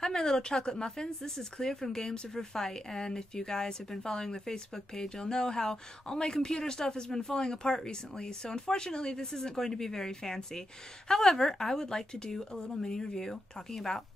Hi, my little chocolate muffins. This is Cleo from GamesR4FITE, and if you guys have been following the Facebook page, you'll know how all my computer stuff has been falling apart recently, so unfortunately, this isn't going to be very fancy. However, I would like to do a little mini review talking about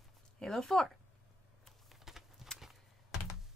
Halo 4.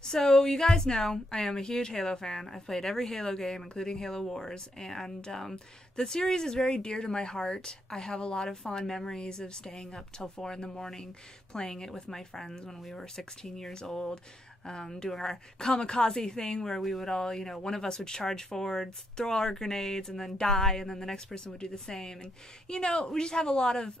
So, you guys know I am a huge Halo fan. I've played every Halo game, including Halo Wars, and um, the series is very dear to my heart. I have a lot of fond memories of staying up till 4 in the morning playing it with my friends when we were 16 years old. Um, doing our kamikaze thing where we would all, you know, one of us would charge forward, throw our grenades, and then die, and then the next person would do the same. And you know, we just have a lot of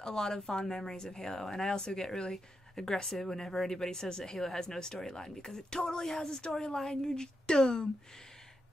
a lot of fond memories of Halo. And I also get really aggressive whenever anybody says that Halo has no storyline because it totally has a storyline. You're just dumb.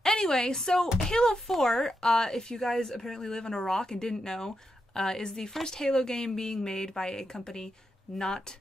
Anyway, so Halo 4, uh, if you guys apparently live on a rock and didn't know, uh, is the first Halo game being made by a company not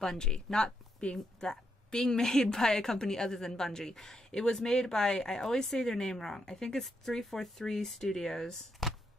Bungie, not being that being made by a company other than Bungie. It was made by I always say their name wrong. I think it's 343 Studios.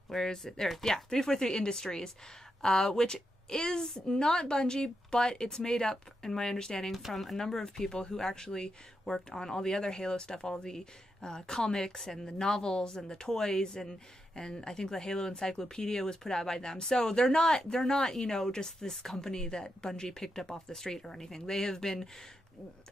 Where is it? There, yeah, 343 Industries, uh, which is not Bungie, but it's made up, in my understanding, from a number of people who actually worked on all the other Halo stuff, all the uh, comics and the novels and the toys and and I think the Halo Encyclopedia was put out by them. So they're not they're not you know just this company that Bungie picked up off the street or anything. They have been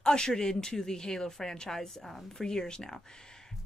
ushered into the Halo franchise um, for years now.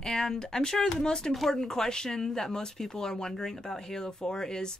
And I'm sure the most important question that most people are wondering about Halo 4 is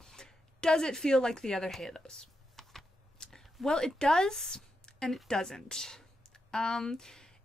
does it feel like the other Halos? Well, it does, and it doesn't. Um,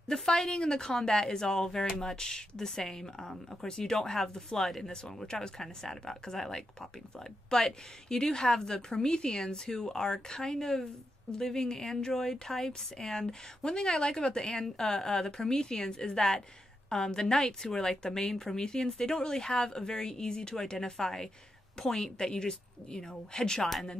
the fighting and the combat is all very much the same. Um, of course, you don't have the Flood in this one, which I was kind of sad about because I like popping Flood. But you do have the Prometheans, who are kind of living android types. And one thing I like about the uh, uh, the Prometheans is that um, the knights, who are like the main Prometheans, they don't really have a very easy to identify point that you just you know headshot and then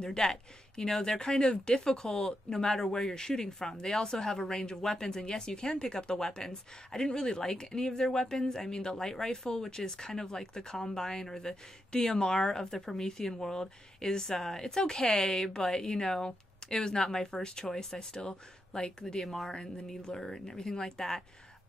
they're dead. You know they're kind of difficult no matter where you're shooting from. They also have a range of weapons and yes you can pick up the weapons. I didn't really like any of their weapons. I mean the light rifle which is kind of like the carbine or the dmr of the promethean world is uh it's okay but you know it was not my first choice. I still like the dmr and the needler and everything like that.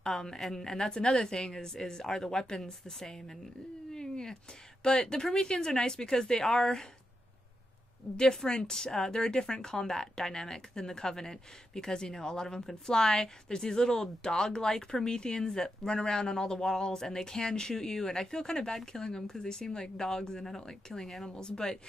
Um and and that's another thing is is are the weapons the same? And but the Prometheans are nice because they are different uh, they're a different combat dynamic than the covenant because you know a lot of them can fly. There's these little dog-like prometheans that run around on all the walls and they can shoot you and i feel kind of bad killing them because they seem like dogs and i don't like killing animals but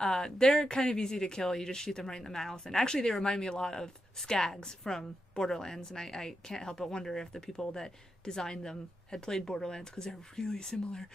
uh, they're kind of easy to kill. You just shoot them right in the mouth and actually they remind me a lot of skags from borderlands and i, I can't help but wonder if the people that designed them had played borderlands because they're really similar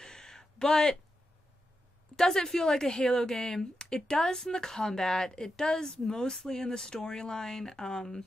but does it feel like a Halo game? It does in the combat. It does mostly in the storyline. Um,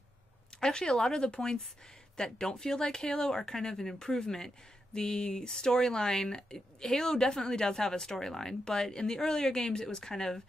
actually, a lot of the points that don't feel like Halo are kind of an improvement. The storyline, Halo definitely does have a storyline, but in the earlier games, it was kind of,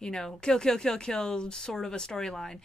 you know, kill, kill, kill, kill, sort of a storyline.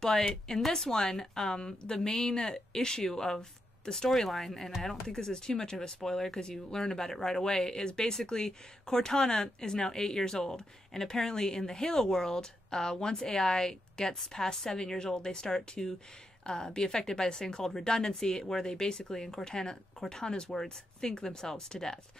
But in this one, um, the main issue of the storyline, and I don't think this is too much of a spoiler because you learn about it right away, is basically Cortana is now eight years old, and apparently in the Halo world, uh, once AI gets past seven years old, they start to uh, be affected by this thing called redundancy, where they basically, in Cortana, Cortana's words, think themselves to death.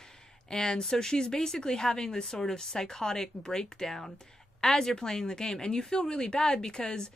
And so she's basically having this sort of psychotic breakdown as you're playing the game, and you feel really bad because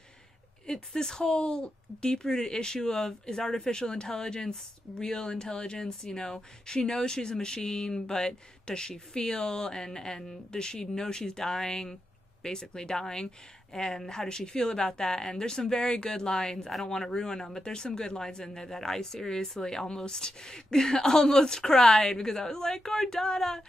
it's this whole deep rooted issue of is artificial intelligence real intelligence? You know she knows she's a machine but does she feel and and does she know she's dying basically dying? And how does she feel about that? And there's some very good lines i don't want to ruin them but there's some good lines in there that i seriously almost almost cried because i was like Cortana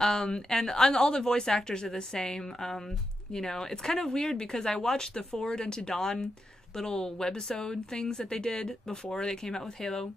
um and, and all the voice actors are the same. Um you know, it's kind of weird because I watched the Forward Unto Dawn little webisode things that they did before they came out with Halo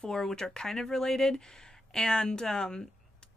4, which are kind of related. And um,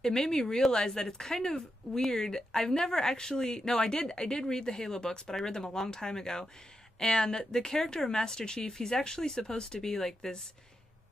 it made me realize that it's kind of weird. I've never actually no, I did I did read the Halo books, but I read them a long time ago. And the character of Master Chief, he's actually supposed to be like this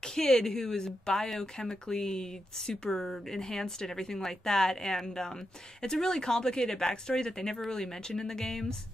kid who is biochemically super enhanced and everything like that. And um, it's a really complicated backstory that they never really mention in the games.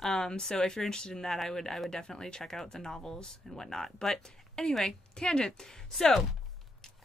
Um, so if you're interested in that, I would I would definitely check out the novels and whatnot. But anyway, tangent. So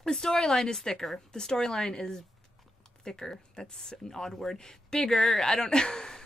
the storyline is thicker. The storyline is thicker. That's an odd word. Bigger. I don't know.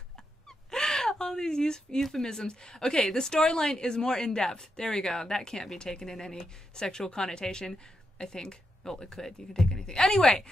All these euphemisms. Okay, the storyline is more in depth. There we go. That can't be taken in any sexual connotation, I think. Well, it could. You can take anything. Anyway!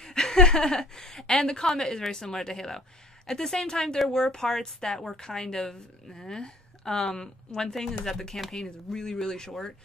and the combat is very similar to Halo. At the same time, there were parts that were kind of. Eh. Um, one thing is that the campaign is really, really short.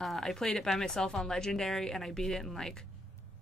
Uh, I played it by myself on Legendary and I beat it in like,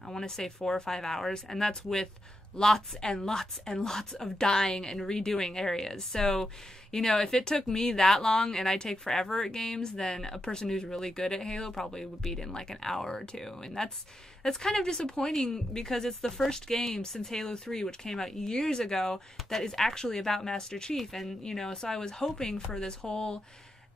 I want to say four or five hours. And that's with lots and lots and lots of dying and redoing areas. So, you know, if it took me that long and I take forever at games, then a person who's really good at Halo probably would beat in like an hour or two. And that's that's kind of disappointing because it's the first game since Halo 3 which came out years ago that is actually about Master Chief and, you know, so I was hoping for this whole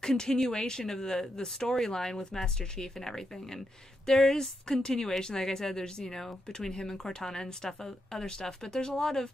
continuation of the the storyline with Master Chief and everything. And there is continuation like I said there's you know between him and Cortana and stuff other stuff. But there's a lot of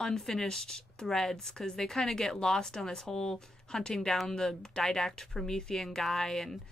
unfinished threads cuz they kind of get lost on this whole hunting down the didact Promethean guy. And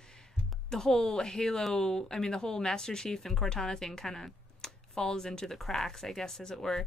the whole Halo I mean the whole Master Chief and Cortana thing kind of falls into the cracks I guess as it were.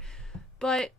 But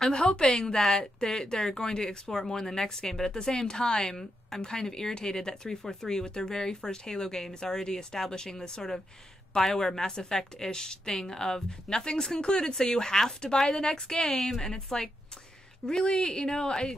I'm hoping that they they're going to explore it more in the next game, but at the same time, I'm kind of irritated that 343 with their very first Halo game is already establishing this sort of BioWare Mass Effect ish thing of nothing's concluded, so you have to buy the next game, and it's like, really, you know, I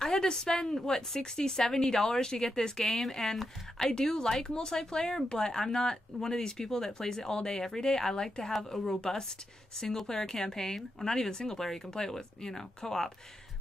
I had to spend what 60 70 dollars to get this game? And I do like multiplayer but I'm not one of these people that plays it all day every day. I like to have a robust single player campaign. Or not even single player you can play it with you know co-op.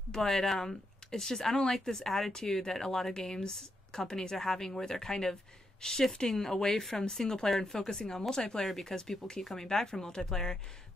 But um it's just I don't like this attitude that a lot of games companies are having where they're kind of shifting away from single player and focusing on multiplayer because people keep coming back from multiplayer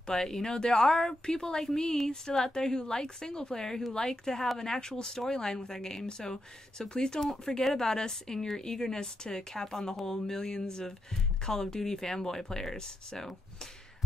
but you know, there are people like me still out there who like single player, who like to have an actual storyline with their game. So so please don't forget about us in your eagerness to cap on the whole millions of Call of Duty fanboy players. So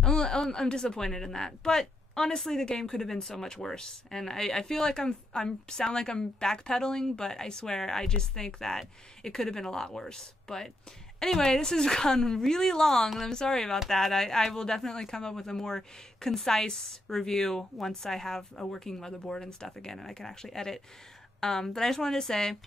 I'm, I'm disappointed in that. But honestly the game could have been so much worse and I, I feel like i'm i'm sound like i'm backpedaling but i swear i just think that it could have been a lot worse but Anyway, this has gone really long, and I'm sorry about that. I, I will definitely come up with a more concise review once I have a working motherboard and stuff again, and I can actually edit. Um, but I just wanted to say,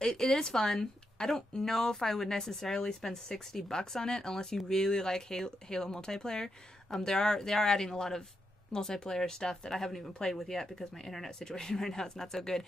it, it is fun. I don't know if I would necessarily spend 60 bucks on it unless you really like Halo, Halo multiplayer. Um, there are they are adding a lot of multiplayer stuff that I haven't even played with yet because my internet situation right now is not so good.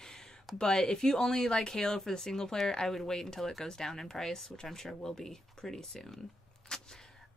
But if you only like Halo for the single player, I would wait until it goes down in price, which I'm sure will be pretty soon.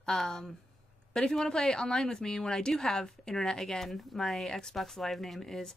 Um, but if you want to play online with me when I do have internet again, my Xbox Live name is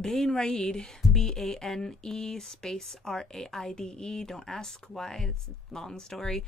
Bane Raide, B A N E space R A I D E. Don't ask why, it's a long story.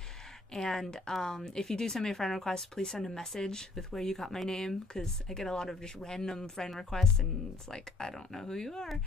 And um, if you do send me a friend request, please send a message with where you got my name because I get a lot of just random friend requests and it's like, I don't know who you are.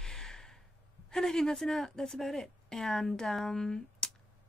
And I think that's enough. That's about it. And um,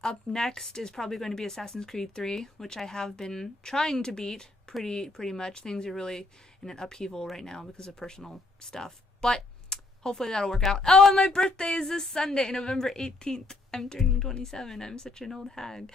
up next is probably going to be Assassin's Creed 3, which I have been trying to beat pretty pretty much. Things are really in an upheaval right now because of personal stuff. But hopefully that'll work out. Oh, and my birthday is this Sunday, November 18th. I'm turning 27. I'm such an old hag.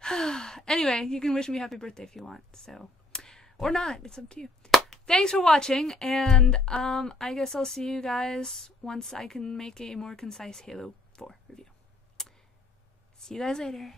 anyway, you can wish me happy birthday if you want. So, or not. It's up to you thanks for watching, and um, I guess I'll see you guys once I can make a more concise Halo 4 review. See you guys later.